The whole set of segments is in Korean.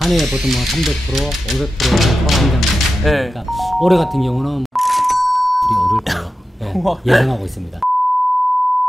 한 해에 보통 뭐 300%, 500% 포함장 네. 그러니까 올해 같은 경우는 우리 오를 거예요. 예. 예상하고 있습니다.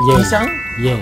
예, 이상? 예. 예.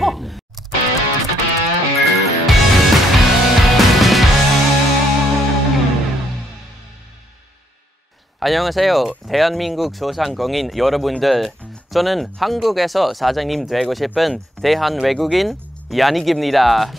안녕하세요. 대한민국 소상공인 여러분들. 저는 한국에서 사장님 되고 싶은 대한 외국인 야닉입니다.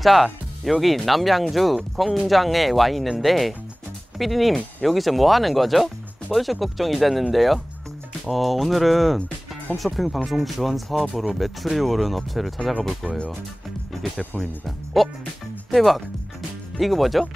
자, 여기 남양주 공장에 와 있는데 피디님 여기서 뭐 하는 거죠? 벌써 걱정이 됐는데요. 어, 오늘은 홈쇼핑 방송 지원 사업으로 매출이 오른 업체를 찾아가 볼 거예요. 이게 제품입니다. 어? 대박. 이거 뭐죠?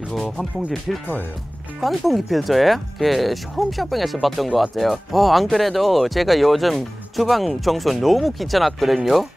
이거 환풍기 필터예요. 환풍기 필터예요? 그 홈쇼핑에서 봤던 것 같아요. 어, 안 그래도 제가 요즘 주방 청소 너무 귀찮았거든요. 하,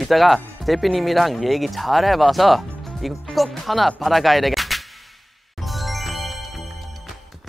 이따가 대표님이랑 얘기 잘 해봐서 이거 꼭 하나 받아가야 되겠.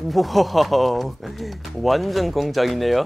우와, 완전 공장이네요.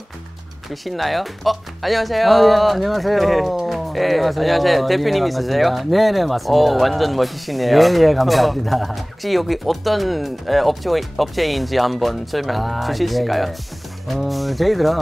신나요? 어, 안녕하세요. 아, 예, 안녕하세요. 예, 안녕하세요. 대표님 예, 있으세요? 반갑습니다. 네네, 맞습니다. 어, 완전 멋지시네요. 예, 예, 감사합니다. 혹시 여기 어떤 에, 업체, 업체인지 한번 설명 아, 주실까요? 예, 예. 어, 저희들은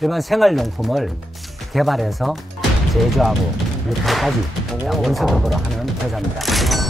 일반 생활용품을 개발해서 제조하고 유통까지 다 one-stop으로 하는 회사입니다.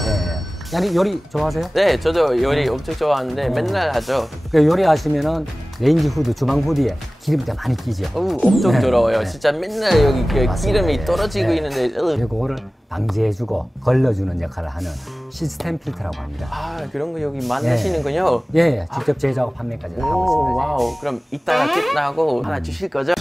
예. 야닉 요리 좋아하세요? 네, 저도 요리 엄청 좋아하는데 맨날 하죠. 그 요리하시면은 레인지 후드, 주방 후드에 기름때 많이 끼죠. 어우, 엄청 네, 더러워요. 네. 진짜 맨날 여기 그 맞습니다. 기름이 예, 떨어지고 예. 있는데 으. 그거를 방지해주고 걸러주는 역할을 하는 시스템 필터라고 합니다. 아 그런 거 여기 만드시는군요. 예, 예, 직접 제조하고 판매까지 하고 오, 있습니다. wow. 그럼 이따가 끝나고 하나 주실 거죠?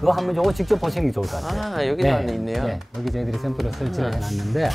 그거 한번 요거 직접 보시는 게 좋을 것 같아요. 아, 여기도 안에 있네요. 예, 여기 저희들이 샘플을 설치를 해놨는데,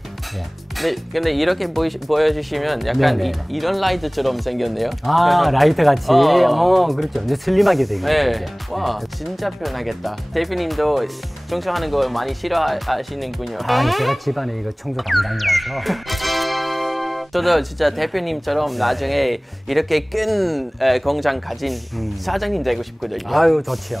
예. 네, 근데 이렇게 보이, 보여주시면 약간 네, 이, 네. 이런 라이트처럼 생겼네요. 아, 라이트 같이. 어. 어, 그렇죠. 이제 슬림하게 되겠죠. 네. 와, 진짜 편하겠다. 대표님도 청소하는 거 많이 싫어하시는군요. 아, 제가 집안에 이거 청소 담당이라서. 저도 진짜 대표님처럼 나중에 이렇게 큰 에, 공장 가진 사장님 되고 싶거든요. 아유, 좋지요.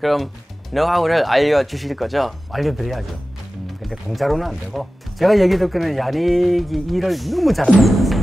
그럼 노하우를 알려주실 거죠? 알려드려야죠. 음, 근데 공짜로는 안 되고. 제가 얘기 듣기는 야닉이 일을 너무 잘하고 있어요.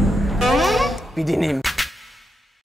비디님.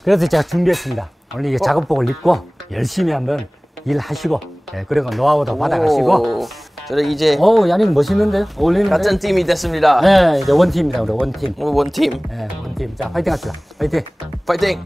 그래서 제가 준비했습니다. 오늘 이게 작업복을 입고 열심히 한번 일하시고, 예, 그리고 노하우도 받아가시고. 오, 저는 이제 어우, 야닉 멋있는데요? 어울리는데? 같은 팀이 됐습니다. 네, 이제 one team입니다. 우리 one team. 오, one team. 네, one team. 자, 파이팅 합시다. 파이팅. 파이팅!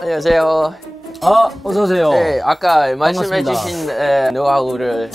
안녕하세요. 아, 어서 오세요. 네, 아까. 말씀해주신 에, 노하우를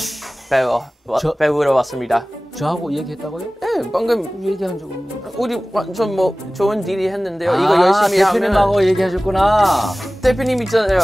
배워, 와- 저- 배우러 왔습니다. 저하고 얘기했다고요? 네, 방금 얘기한 적 없는데. 우리 완전 뭐 좋은 딜이 했는데요. 이거 아, 열심히 하면 대표님하고 얘기하셨구나. 대표님 있잖아요.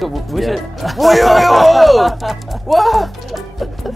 그 뭐, 무슨 예. 뭐예요? 와,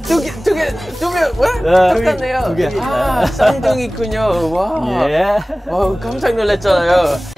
두 개, 두 개, 두 명, 와, 네, 똑같네요. 두 개. 아, 쌍둥이 있군요. 와, 예. 와, 깜짝 놀랐잖아요.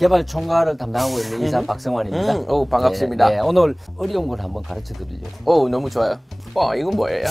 개발 총괄을 담당하고 있는 이사 박성환입니다. 음, 오, 반갑습니다. 네, 네, 오늘 어려운 걸 한번 가르쳐 드리려고. 오, 너무 좋아요. 와, 이건 뭐예요?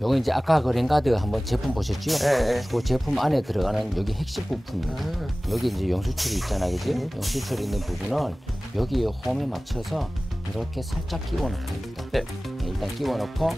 요거 이제 아까 그 랭가드 한번 제품 보셨죠? 네, 네. 그 제품 안에 들어가는 여기 핵심 부품입니다. 아. 여기 이제 영수철이 있잖아, 그지? 음. 영수철 있는 부분을 여기 홈에 맞춰서 이렇게 살짝 끼워 넣습니다. 네. 일단 끼워 넣고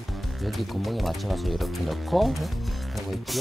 여기 구멍에 맞춰가서 이렇게 넣고 하고 있죠.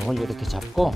이걸 이렇게 잡고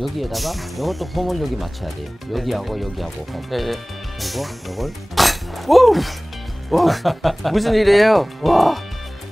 여기에다가 이것도 홈을 여기 맞춰야 돼요. 여기하고 여기하고 홈. 네, 네. 그리고 이걸 오, 와, 무슨 일이에요? 와,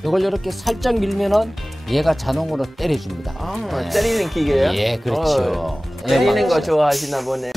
이걸 이렇게 살짝 밀면은 얘가 자동으로 때려줍니다. 아, 네. 때리는 기계예요? 예, 그렇죠. 어, 예, 때리는 거 맞아요. 좋아하시나 보네.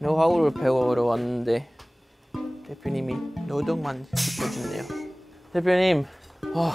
노하우를 배우러 왔는데 대표님이 노동만 시켜주네요. 대표님, 와,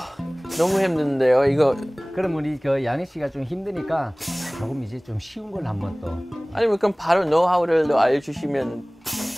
너무 힘든데요. 이거 그럼 우리 그 양희 씨가 좀 힘드니까 조금 이제 좀 쉬운 걸 한번 또. 아니면 그럼 바로 노하우를 또 알려주시면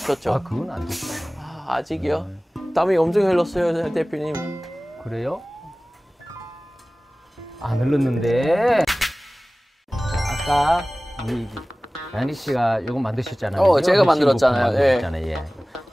좋죠. 아, 그건 안 되죠. 아, 아직이요? 땀이 엄청 흘렀어요, 대표님. 그래요? 안 흘렀는데. 아까 이 양희 씨가 요거 만드셨잖아요. 어? 제가 만들었잖아요. 예. 만드셨잖아요. 예.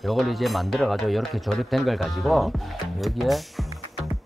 요걸 이제 만들어 가지고 이렇게 조립된 걸 가지고 여기에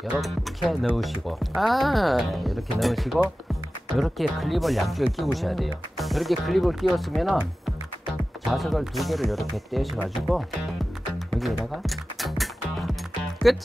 이렇게 넣으시고 아, 네, 이렇게 넣으시고 이렇게 클립을 양쪽에 끼우셔야 돼요. 이렇게 클립을 끼웠으면은 자석을 두 개를 이렇게 떼셔 가지고 여기에다가 끝.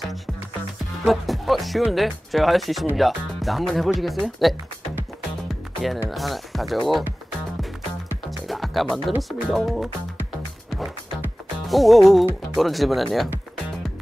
끝. 어 쉬운데 제가 할 수 있습니다. 자, 한번 해보시겠어요? 네. 얘는 하나 가져오고 아까 만들었습니다. 오오오 안 돼요.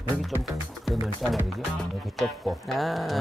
여기 좀더 넓잖아, 그죠? 여기 좁고. 아, 네.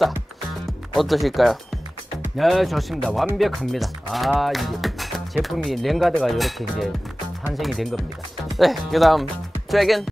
딱 어떠실까요? 네, 좋습니다. 완벽합니다. 아, 이게 제품이 랭가드가 이렇게 이제 탄생이 된 겁니다. 네, 그다음 드래곤.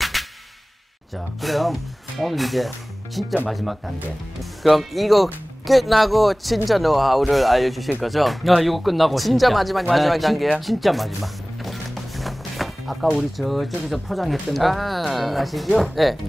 자, 그럼 오늘 이제 진짜 마지막 단계. 그럼 이거 끝나고 진짜 노하우를 알려주실 거죠? 야, 이거 끝나고 진짜 마지막, 마지막 진- 단계야? 진 짜 마지막. 아까 우리 저쪽에서 포장했던 거 아. 기억나시죠? 네, 예.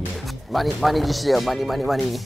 많이 많이 주세요. 많이 많이 많이.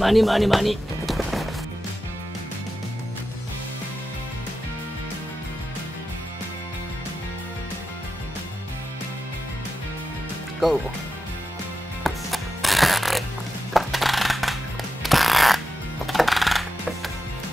많이 많이 많이. Go.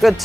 끝.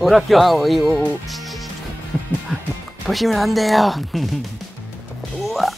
오락교. 아, 이, 오, 오. 보시면 안 돼요. 우와.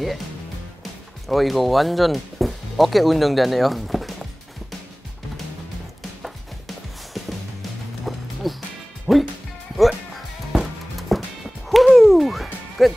예. 어, 이거 완전 어깨 운동 되네요. 호이. 우와. 후루. 끝.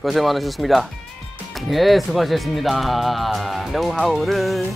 고생 많으셨습니다. 예, 수고하셨습니다. 노하우를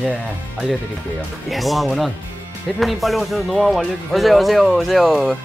예, 알려드릴게요. yes. 노하우는 대표님 빨리 오셔서 노하우 알려주세요. 오세요, 오세요, 오세요.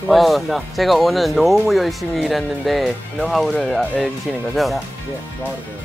수고하셨습니다. 어, 제가 오늘 너무 열심히 일했는데 노하우를 알려주시는 거죠? 자, 이제 노하우를 배워요.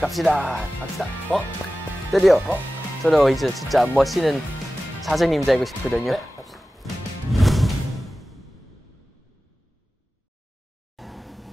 갑시다. 갑시다. 어? 드디어 어? 저도 이제 진짜 멋있는 사장님 되고 싶거든요. 네, 갑시다.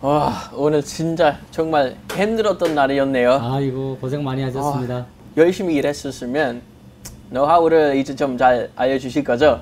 와 오늘 진짜 정말 힘들었던 날이었네요. 아이고 고생 많이 하셨습니다. 열심히 일했었으면 노하우를 이제 좀 잘 알려주실 거죠?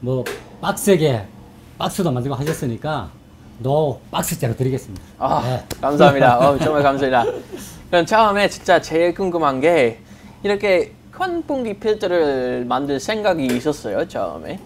뭐 빡세게 박스도 만들고 하셨으니까 노 박스째로 드리겠습니다. 아 네. 감사합니다. 어, 정말 감사합니다. 그럼 처음에 진짜 제일 궁금한 게 이렇게 환풍기 필터를 만들 생각이 있었어요 처음에?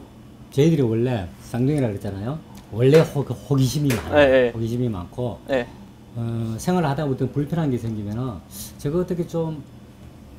저희들이 원래 쌍둥이라 그랬잖아요. 원래 호, 호기심이 많아요. 네, 네. 호기심이 많고 네. 어, 생활을 하다 보면 불편한 게 생기면은 저거 어떻게 좀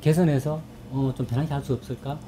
개선해서 어, 좀 편하게 할 수 없을까?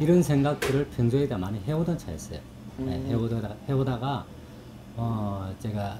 이런 생각들을 평소에 다 많이 해오던 차였어요. 네, 해오다가, 해오다가 어, 제가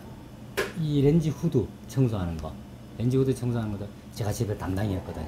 이 렌지 후드 청소하는 거, 렌지 후드 청소하는 것도 제가 집에 담당이었거든요.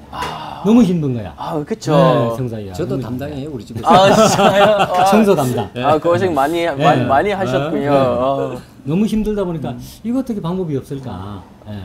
너무 힘든 거야. 아 그쵸. 네, 청소하기가. 저도. 담당이에요, 우리 집에서. 아 진짜요? 아, 청소 담당. 아 고생 많이 많이, 많이 하셨군요. 네. 어. 너무 힘들다 보니까 이거 어떻게 방법이 없을까? 예.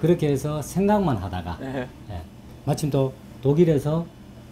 그렇게 해서 생각만 하다가 네. 예. 마침 또 독일에서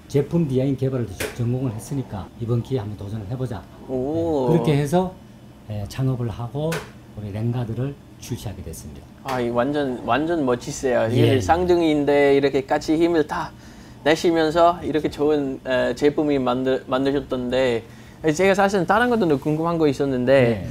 제품 디자인 개발을 전공을 했으니까 이번 기회에 한번 도전을 해보자. 오. 그렇게 해서 예, 창업을 하고 우리 랭가드를 출시하게 됐습니다. 아, 이 완전 완전 멋지세요. 예. 쌍둥이인데 이렇게 같이 힘을 다 내시면서 이렇게 좋은 에, 제품이 만들 만드셨던데 제가 사실 다른 것도 궁금한 거 있었는데 네.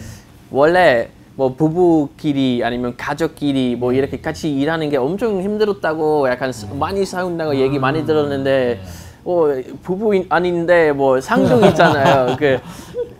원래 뭐 부부끼리 아니면 가족끼리 뭐 이렇게 같이 일하는 게 엄청 힘들었다고 약간 스- 많이 싸운다고 얘기 많이 들었는데 어, 부부 아닌데 뭐 쌍둥이 있잖아요. 그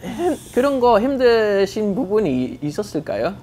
힘- 그런 거 힘드신 부분이 있었을까요?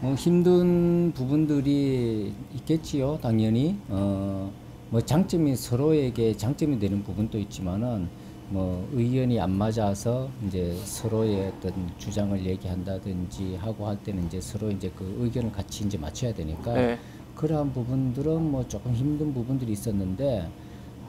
뭐 힘든 부분들이 있겠지요, 당연히. 어, 뭐 장점이 서로에게 장점이 되는 부분도 있지만은 뭐 의견이 안 맞아서 이제 서로의 어떤 주장을 얘기한다든지 하고 할 때는 이제 서로 이제 그 의견을 같이 이제 맞춰야 되니까 네. 그러한 부분들은 뭐 조금 힘든 부분들이 있었는데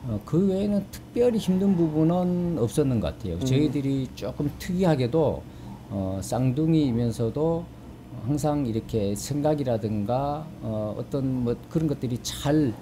어, 그 외에는 특별히 힘든 부분은 없었는 것 같아요. 저희들이 조금 특이하게도 어, 쌍둥이이면서도 항상 이렇게 생각이라든가 어, 어떤 뭐 그런 것들이 잘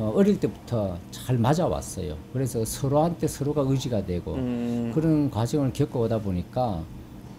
어, 어릴 때부터 잘 맞아왔어요. 그래서 서로한테 서로가 의지가 되고 음. 그런 과정을 겪어오다 보니까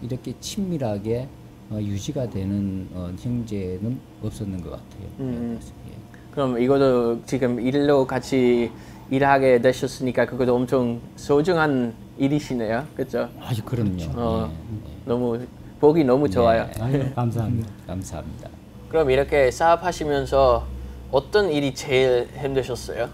이렇게 친밀하게 어, 유지가 되는 어, 형제는 없었는 것 같아요. 음. 예. 그럼 이것도 지금 일로 같이 일하게 되셨으니까 그것도 엄청 소중한 일이시네요. 그렇죠? 아주 그럼요. 어, 예. 너무 보기 너무 좋아요. 아유, 감사합니다. 감사합니다. 그럼 이렇게 사업하시면서 어떤 일이 제일 힘드셨어요?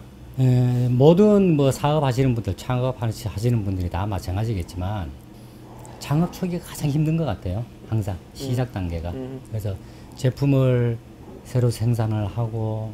에, 모든 뭐 사업하시는 분들, 창업하시는 분들이 다 마찬가지겠지만 창업 초기가 가장 힘든 것 같아요. 항상 시작 단계가. 음. 그래서 제품을 새로 생산을 하고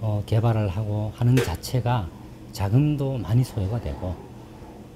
어, 개발을 하고 하는 자체가 자금도 많이 소요가 되고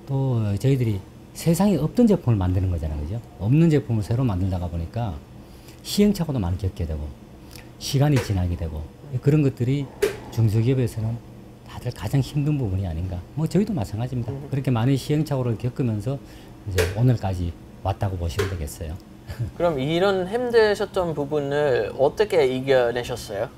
또 저희들이 세상에 없던 제품을 만드는 거잖아요, 그죠? 없는 제품을 새로 만들다가 보니까 시행착오도 많이 겪게 되고 시간이 지나게 되고 그런 것들이 중소기업에서는 다들 가장 힘든 부분이 아닌가. 뭐 저희도 마찬가지입니다. 그렇게 많은 시행착오를 겪으면서 이제 오늘까지 왔다고 보시면 되겠어요. 그럼 이런 힘드셨던 부분을 어떻게 이겨내셨어요?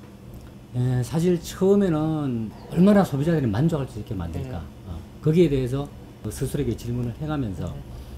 예, 사실 처음에는 얼마나 소비자들이 만족할 수 있게 만들까. 어, 거기에 대해서 스스로에게 질문을 해가면서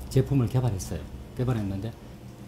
제품을 개발했어요. 개발했는데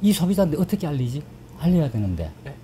이 소비자한테 어떻게 알리지? 알려야 되는데 네. 예,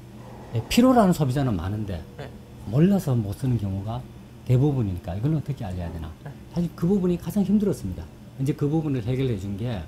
필요로 하는 소비자는 많은데 네. 몰라서 못 쓰는 경우가 대부분이니까 이걸 어떻게 알려야 되나. 사실 그 부분이 가장 힘들었습니다. 이제 그 부분을 해결해 준 게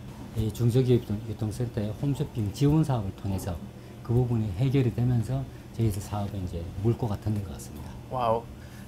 중소기업 유통- 유통센터의 홈쇼핑 지원 사업을 통해서 그 부분이 해결이 되면서 저희들 사업에 이제 물꼬가 트는 것 같습니다. wow.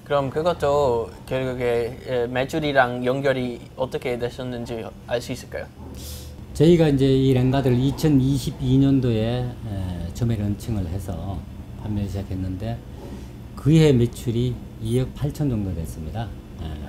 그럼 그것도 결국에 에, 매출이랑 연결이 어떻게 되셨는지 알 수 있을까요? 저희가 이제 이 랭가들을 2022년도에 점에 런칭을 해서 판매를 시작했는데 그해 매출이 2억 8천 정도 됐습니다.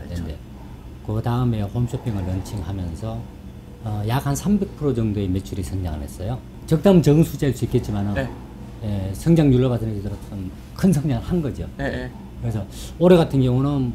그런데 그 다음에 홈쇼핑을 런칭하면서 어, 약한 300% 정도의 매출이 성장을 했어요. 적은 숫자일 수 있겠지만 네. 예, 성장률로 봤을 때 좀큰 성장을 한 거죠. 네, 네. 그래서 올해 같은 경우는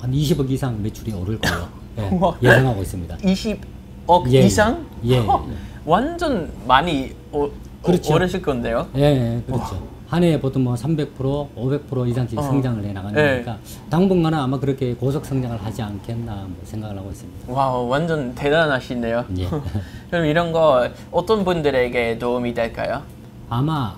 한 20억 이상 매출이 오를 우와. 예, 예상하고 있습니다. 20억 예, 이상? 예, 허, 예. 완전 많이 오, 그렇죠. 오르실 건데요. 예, 예, 그렇죠. 한 해에 보통 뭐 300%, 500% 이상씩 어. 성장을 해 나가는 네. 거니까 당분간은 아마 그렇게 고속 성장을 하지 않겠나 뭐 생각을 하고 있습니다. wow, 완전 대단하시네요. 예. 그럼 이런 거 어떤 분들에게 도움이 될까요? 아마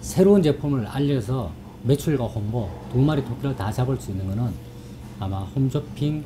새로운 제품을 알려서 매출과 홍보 두 마리 토끼를 다 잡을 수 있는 거는 아마 홈쇼핑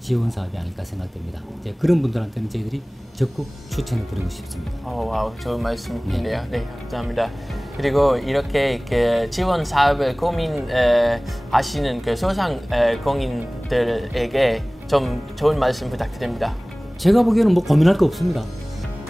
지원 사업이 아닐까 생각됩니다. 이제 그런 분들한테는 저희들이 적극 추천해 드리고 싶습니다. 어, wow, 좋은 말씀이네요. 네, 감사합니다. 그리고 이렇게 그 지원 사업을 고민하시는 그 소상 에, 공인들에게 좀 좋은 말씀 부탁드립니다. 제가 보기에는 뭐 고민할 거 없습니다.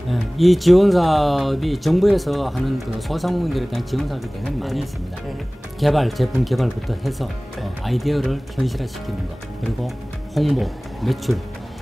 예, 이 지원 사업이 정부에서 하는 그 소상공인들에 대한 지원 사업이 대단히 많이 있습니다. 음, 개발, 제품 개발부터 해서 어, 아이디어를 현실화시키는 것, 그리고 홍보, 매출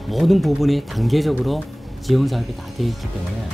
모든 부분이 단계적으로 지원 사업이 다 되어 있기 때문에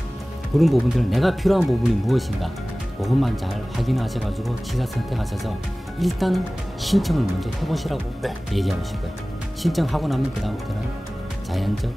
그런 부분들은 내가 필요한 부분이 무엇인가 그것만 잘 확인하셔가지고 취사 선택하셔서 일단은 신청을 먼저 해보시라고 네. 얘기하고 싶어요. 신청하고 나면 그 다음부터는 자연적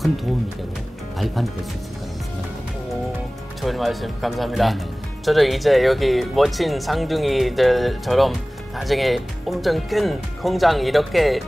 큰 도움이 되고 발판이 될 수 있을 거라고 생각합니다. 오, 좋은 말씀 감사합니다. 네네. 저도 이제 여기 멋진 쌍둥이들처럼 나중에 엄청 큰 공장 이렇게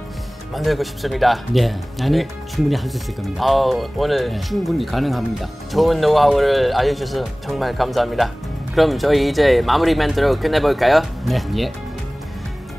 만들고 싶습니다. 네, 아니 네. 충분히 할 수 있을 겁니다. 아, 오늘 네. 충분히 가능합니다. 좋은 노하우를 알려주셔서 정말 감사합니다. 그럼 저희 이제 마무리 멘트로 끝내볼까요? 네. 예.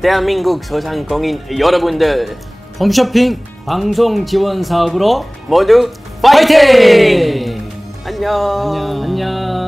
대한민국 소상공인 여러분들 홈쇼핑 방송 지원 사업으로 모두 파이팅! 파이팅! 안녕. 안녕. 안녕.